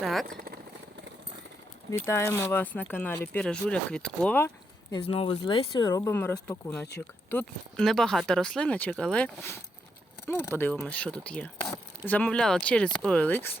Так. Вітаємо вас на каналі Піражуля Квіткова. І знову з Лесею робимо розпакуночок. Тут небагато рослиночок, але ну, подивимось, що тут є. Замовляла через OLX.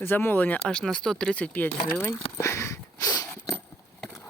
Замовлення аж на 135 гривень.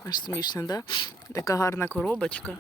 Аж смішно, да? Така гарна коробочка.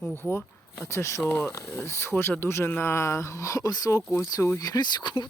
Ого, а це що, схоже дуже на осоку цю гірську.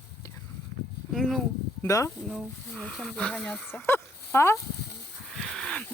Ну, Да? ну, зачем загоняться? А?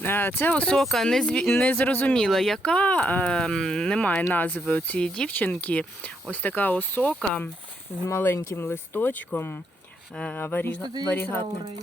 Е, Це осока не, зві... не зрозуміла, яка, е, немає назви у цієї дівчинки. Ось така осока з маленьким листочком. Е, Варі... Может, это и есть варігатна. Раурей?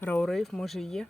Раурейф, може, є.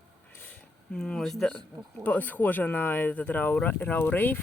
Ну, Ось, схожа на этот раурейф. Е,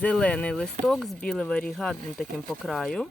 Зелений листок з білим варігатним таким по краю.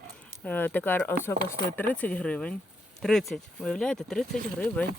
Е, Така осока стоїть 30 гривень. 30, виявляєте, 30 гривень.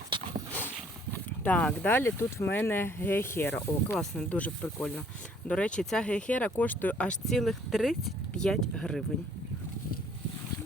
Так, далі тут в мене геохера. О, класно, дуже прикольно. До речі, ця геохера коштує аж цілих 35 гривень.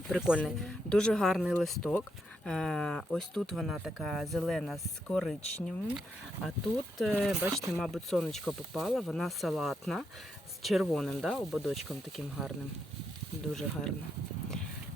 Прикольний. Дуже гарний листок. Е, Ось тут вона така зелена з коричневим. А тут, е, бачите, мабуть, сонечко попало, вона салатна з червоним да, ободочком таким гарним. Дуже гарно.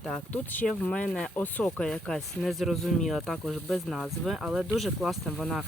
Так, тут ще в мене осока якась незрозуміла, також без назви, але дуже класно вона,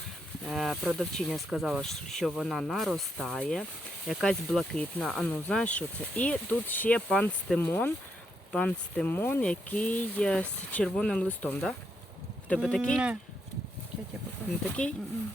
е, продавчиня сказала, що- вона наростає. Якась блакитна. А ну, знаєш, що це? І тут ще пан Стимон Пан Стимон, який е, з червоним листом, так? Да? В тебе такий? Не. Сейчас я покажу. Не такий? М-м.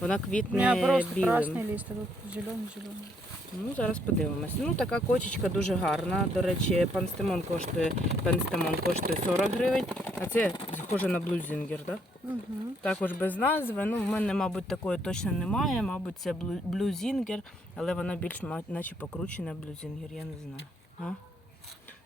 Вона У квітне меня просто білим. красный лист, а тут зеленый зеленый. Ну, зараз подивимось. Ну, така кочечка дуже гарна. До речі, пан Стимон коштує, пан Стимон коштує 40 гривень, а це схоже на блюзінгер, так? Да? Угу. Також без назви. Ну, в мене, мабуть, такої точно немає. Мабуть, це блю- блюзінгер, але вона більш ма- наче покручена блюзінгер, я не знаю. А?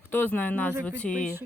Хто знає назву цієї,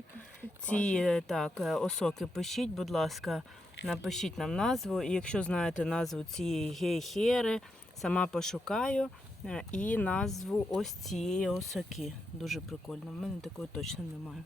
цієї так, е, осоки, пишіть, будь ласка, напишіть нам назву. І якщо знаєте назву цієї гейхери, сама пошукаю. е, І назву ось цієї осоки. Дуже прикольно. В мене такої точно немає.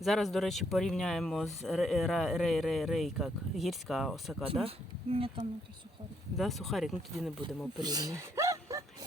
Зараз, до речі, порівняємо з рей, рей, рей, рей, як гірська осока, так? У там сухарик. Да, сухарик, ну тоді не будемо порівнювати.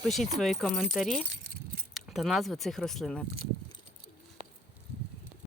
Пишіть свої коментарі та назви цих рослин.